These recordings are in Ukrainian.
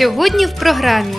Сьогодні в програмі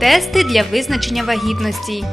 тести для визначення вагітності.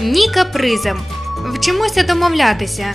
Ні капризам. Вчимося домовлятися.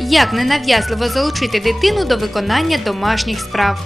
Як ненав'язливо залучити дитину до виконання домашніх справ.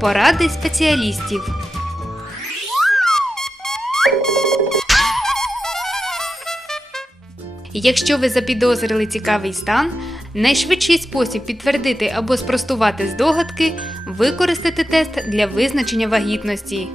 Поради спеціалістів. Якщо ви запідозрили цікавий стан, найшвидший спосіб підтвердити або спростувати здогадки використати тест для визначення вагітності.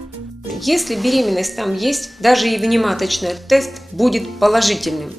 Если беременность там есть, даже и внематочная, тест будет положительным.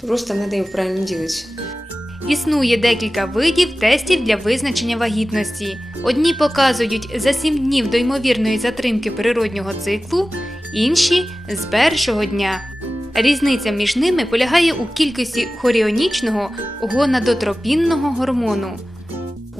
Просто надо его правильно делать. Існує декілька видів тестів для визначення вагітності. Одні показують за 7 днів до ймовірної затримки природнього циклу, інші з першого дня. Різниця між ними полягає у кількості хоріонічного гонадотропінного гормону.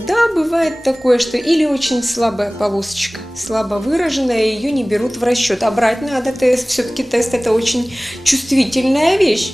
Да, бывает такое, что или очень слабая полосочка, слабо выраженная, ее не берут в расчет. А брать надо тест. Все-таки тест это очень чувствительная вещь.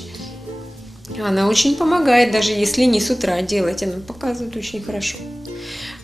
Она очень помогает, даже если не с утра делать, она показывает очень хорошо.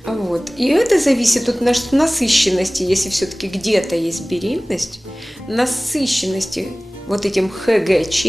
А Вот. И это зависит от наш- насыщенности, если все-таки где-то есть беременность, насыщенности вот этим ХГЧ,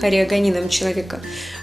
хореогонином человека,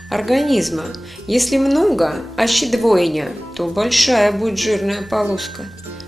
организма. Если много, аще двойня, то большая будет жирная полоска.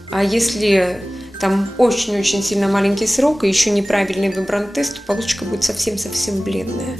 А если там очень-очень сильно маленький срок и еще неправильный выбран тест, то полосочка будет совсем-совсем бледная.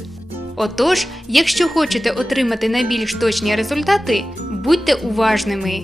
Отож, якщо хочете отримати найбільш точні результати, будьте уважними.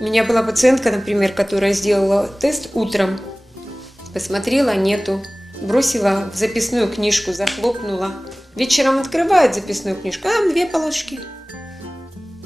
У меня была пациентка, например, которая сделала тест утром, посмотрела, нету, бросила в записную книжку, захлопнула. Вечером открывает записную книжку, а там две полосочки.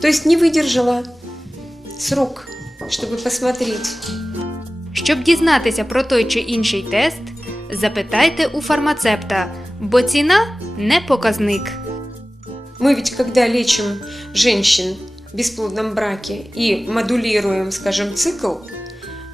То есть не выдержала срок, чтобы посмотреть. Щоб дізнатися про той чи інший тест, запитайте у фармацепта, бо ціна не показник. Мы ведь когда лечим женщин в бесплодном браке и модулируем, скажем, цикл,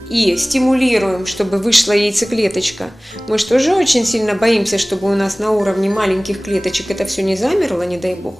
и стимулируем, чтобы вышла яйцеклеточка, мы же тоже очень сильно боимся, чтобы у нас на уровне маленьких клеточек это все не замерло, не дай бог.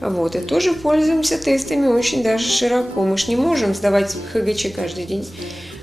Вот, и тоже пользуемся тестами очень даже широко. Мы ж не можем сдавать ХГЧ каждый день.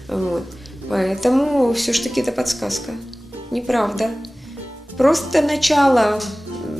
Вот. Поэтому все-таки это подсказка. Неправда. Просто начало,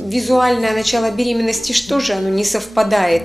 визуальное начало беременности, что же оно не совпадает,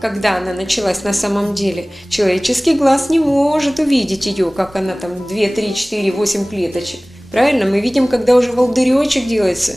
когда она началась на самом деле. Человеческий глаз не может увидеть ее, как она там 2, 3, 4, 8 клеточек. Правильно? Мы видим, когда уже волдыречек делается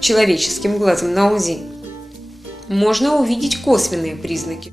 человеческим глазом на УЗИ. Можно увидеть косвенные признаки.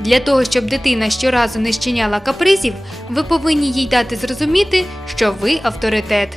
Для того, щоб дитина щоразу не щиняла капризів, ви повинні їй дати зрозуміти, що ви авторитет.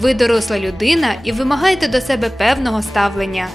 Ви доросла людина і вимагаєте до себе певного ставлення.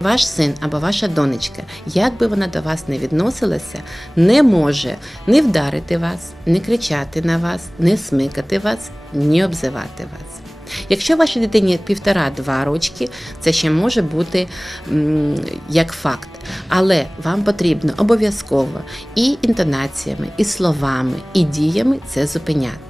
Ваш син або ваша донечка, як би вона до вас не відносилася, не може не вдарити вас, не кричати на вас, не смикати вас, ні обзивати вас. Якщо вашій дитині півтора-два рочки, це ще може бути м, як факт. Але вам потрібно обов'язково і інтонаціями, і словами, і діями це зупиняти.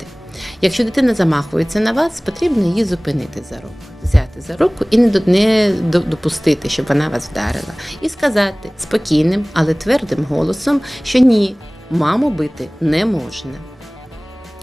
Якщо дитина замахується на вас, потрібно її зупинити за руку, взяти за руку і не, до- не до- допустити, щоб вона вас вдарила. І сказати спокійним, але твердим голосом, що ні, маму бити не можна.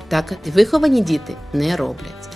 Так виховані діти не роблять.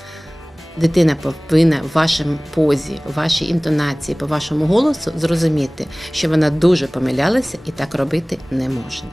Дитина повинна в вашому позі, в вашій інтонації, по вашому голосу зрозуміти, що вона дуже помилялася і так робити не можна.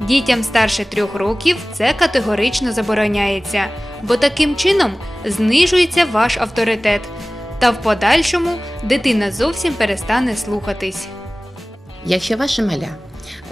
Дітям старше трьох років це категорично забороняється, бо таким чином знижується ваш авторитет, та в подальшому дитина зовсім перестане слухатись. Якщо ваша маля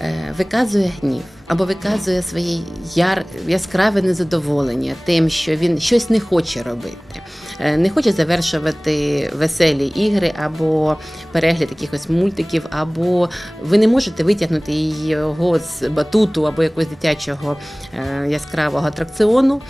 е, виказує гнів або виказує своє яр, яскраве незадоволення тим, що він щось не хоче робити, е, не хоче завершувати веселі ігри або перегляд якихось мультиків, або ви не можете витягнути його з батуту або якогось дитячого е, яскравого атракціону.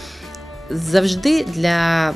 Завжди для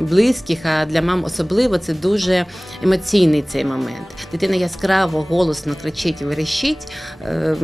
близьких, а для мам особливо це дуже емоційний цей момент. Дитина яскраво, голосно кричить, верещить, е,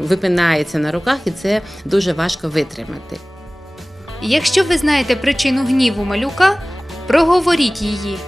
випинається на руках, і це дуже важко витримати. Якщо ви знаєте причину гніву малюка, проговоріть її.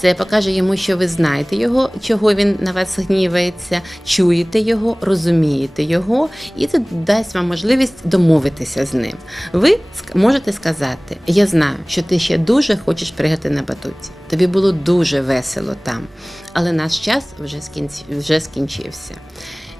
Це покаже йому, що ви знаєте його, чого він на вас гнівається, чуєте його, розумієте його, і це дасть вам можливість домовитися з ним. Ви можете сказати: Я знаю, що ти ще дуже хочеш пригати на батуті. Тобі було дуже весело там, але наш час вже, скінці- вже скінчився.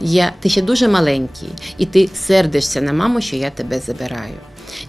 Я, ти ще дуже маленький, і ти сердишся на маму, що я тебе забираю.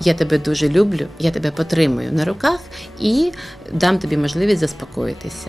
Я тебе дуже люблю, я тебе потримую на руках і дам тобі можливість заспокоїтися.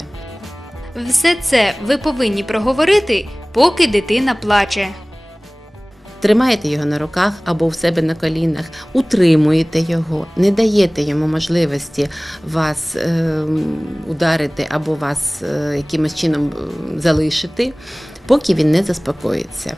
Все це ви повинні проговорити, поки дитина плаче. Тримаєте його на руках або в себе на колінах, утримуєте його, не даєте йому можливості вас е, ударити або вас е, якимось чином е, залишити, поки він не заспокоїться.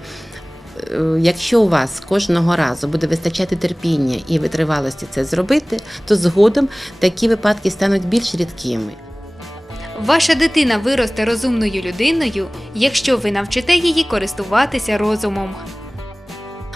Е, Якщо у вас кожного разу буде вистачати терпіння і витривалості це зробити, то згодом такі випадки стануть більш рідкими. Ваша дитина виросте розумною людиною, якщо ви навчите її користуватися розумом.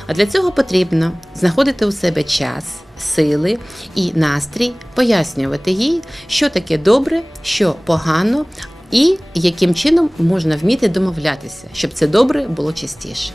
А для цього потрібно знаходити у себе час, сили і настрій, пояснювати їй, що таке добре, що погано, і яким чином можна вміти домовлятися, щоб це добре було частіше.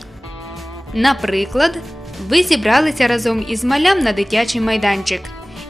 Наприклад, ви зібралися разом із малям на дитячий майданчик.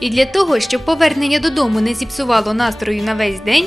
І для того, щоб повернення додому не зіпсувало настрою на весь день,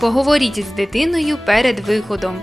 поговоріть з дитиною перед виходом.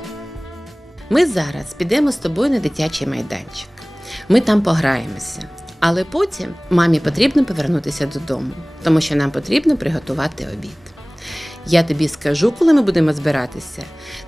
Ми зараз підемо з тобою на дитячий майданчик. Ми там пограємося. Але потім мамі потрібно повернутися додому, тому що нам потрібно приготувати обід. Я тобі скажу, коли ми будемо збиратися.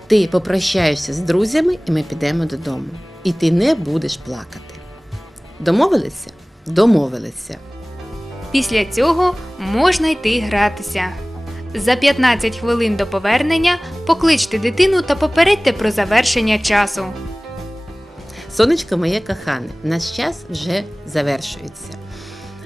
Ти попрощаєшся з друзями, і ми підемо додому. І ти не будеш плакати. Домовилися? Домовилися. Після цього можна йти гратися. За 15 хвилин до повернення покличте дитину та попередьте про завершення часу. Сонечко моє кохане, наш час вже завершується.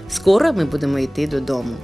Скоро ми будемо йти додому.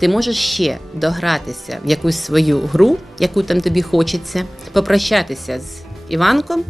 Ти можеш ще догратися в якусь свою гру, яку там тобі хочеться, попрощатися з Іванком,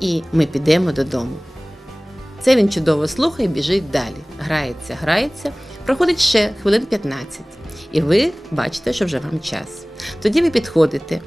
і ми підемо додому. Це він чудово слухає, біжить далі. Грається, грається, проходить ще хвилин 15. І ви бачите, що вже вам час. Тоді ви підходите,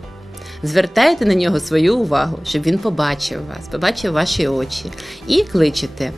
звертаєте на нього свою увагу, щоб він побачив вас, побачив ваші очі, і кличете.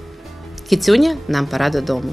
Кицюня, нам пора додому.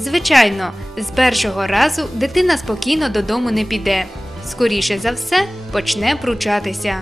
Звичайно, з першого разу дитина спокійно додому не піде. Скоріше за все, почне пручатися.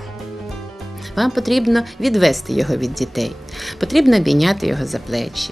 Вам потрібно відвести його від дітей. Потрібно обійняти його за плечі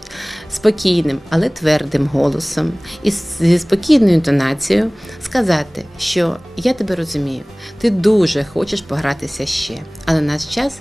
спокійним, але твердим голосом і зі спокійною інтонацією сказати, що я тебе розумію, ти дуже хочеш погратися ще, але наш час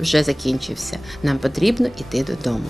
вже, закінчився. Нам потрібно йти додому.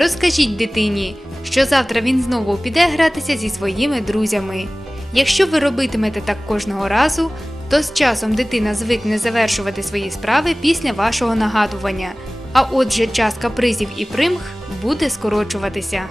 Розкажіть дитині, що завтра він знову піде гратися зі своїми друзями. Якщо ви робитимете так кожного разу, то з часом дитина звикне завершувати свої справи після вашого нагадування. А отже, час капризів і примх буде скорочуватися.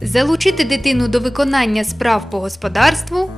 Залучити дитину до виконання справ по господарству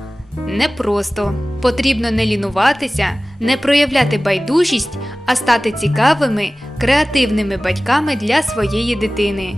непросто. Потрібно не лінуватися, не проявляти байдужість, а стати цікавими, креативними батьками для своєї дитини.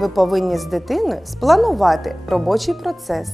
Ви повинні з дитиною спланувати робочий процес.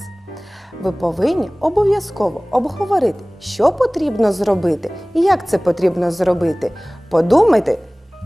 Ви повинні обов'язково обговорити, що потрібно зробити і як це потрібно зробити. Подумайте,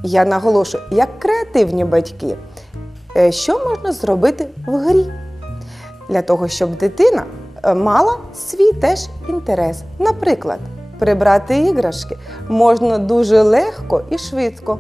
я наголошую, як креативні батьки, е, що можна зробити в грі для того, щоб дитина мала свій теж інтерес. Наприклад, прибрати іграшки можна дуже легко і швидко.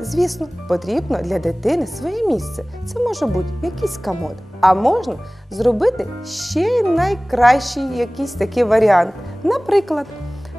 Звісно, потрібно для дитини своє місце. Це може бути якийсь комод, а можна зробити ще найкращий якийсь такий варіант. Наприклад,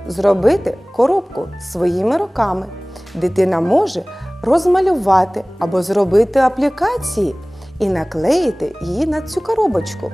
зробити коробку своїми руками. Дитина може розмалювати або зробити аплікації і наклеїти її на цю коробочку.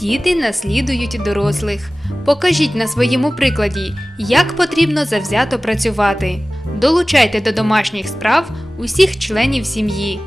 Діти наслідують дорослих. Покажіть на своєму прикладі, як потрібно завзято працювати. Долучайте до домашніх справ усіх членів сім'ї.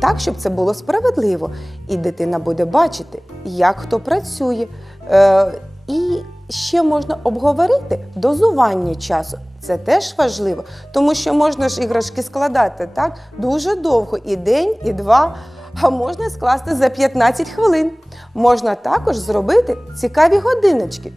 так, щоб це було справедливо. І дитина буде бачити, як хто працює. Е, і ще можна обговорити дозування часу. Це теж важливо, тому що можна ж іграшки складати так дуже довго, і день, і два. А можна скласти за 15 хвилин. Можна також зробити цікаві годиночки.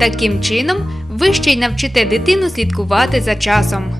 Таким чином, ви ще й навчите дитину слідкувати за часом.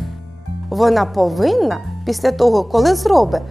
Вона повинна після того, коли зробить,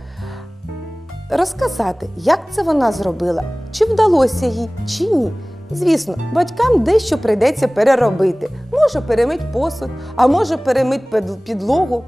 розказати, як це вона зробила, чи вдалося їй, чи ні. Звісно, батькам дещо прийдеться переробити. Може перемить посуд, а може перемить підлогу.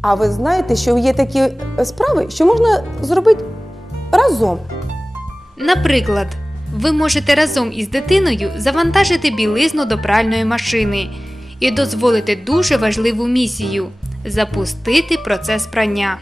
А ви знаєте, що є такі справи, що можна зробити разом. Наприклад, ви можете разом із дитиною завантажити білизну до пральної машини і дозволити дуже важливу місію запустити процес прання.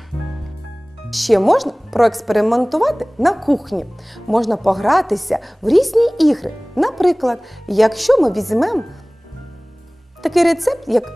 Ще можна проекспериментувати на кухні. Можна погратися в різні ігри. Наприклад, якщо ми візьмемо такий рецепт, як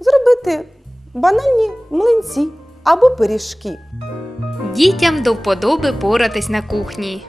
зробити банальні млинці або пиріжки. Дітям до вподоби поратись на кухні.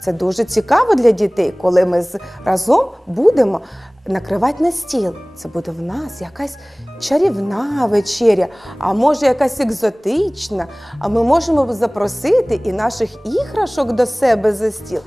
Це дуже цікаво для дітей, коли ми разом будемо накривати на стіл. Це буде в нас якась чарівна вечеря, а може якась екзотична. А ми можемо запросити і наших іграшок до себе за стіл.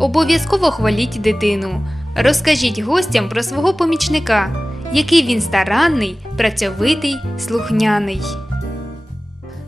Обов'язково хваліть дитину. Розкажіть гостям про свого помічника, який він старанний, працьовитий, слухняний.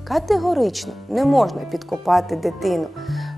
Категорично не можна підкопати дитину.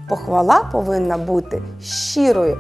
Похвала повинна бути щирою,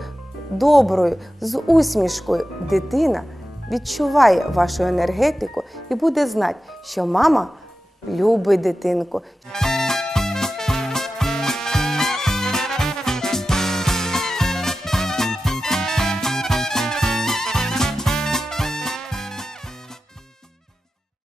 доброю, з усмішкою. Дитина відчуває вашу енергетику і буде знати, що мама любить дитинку,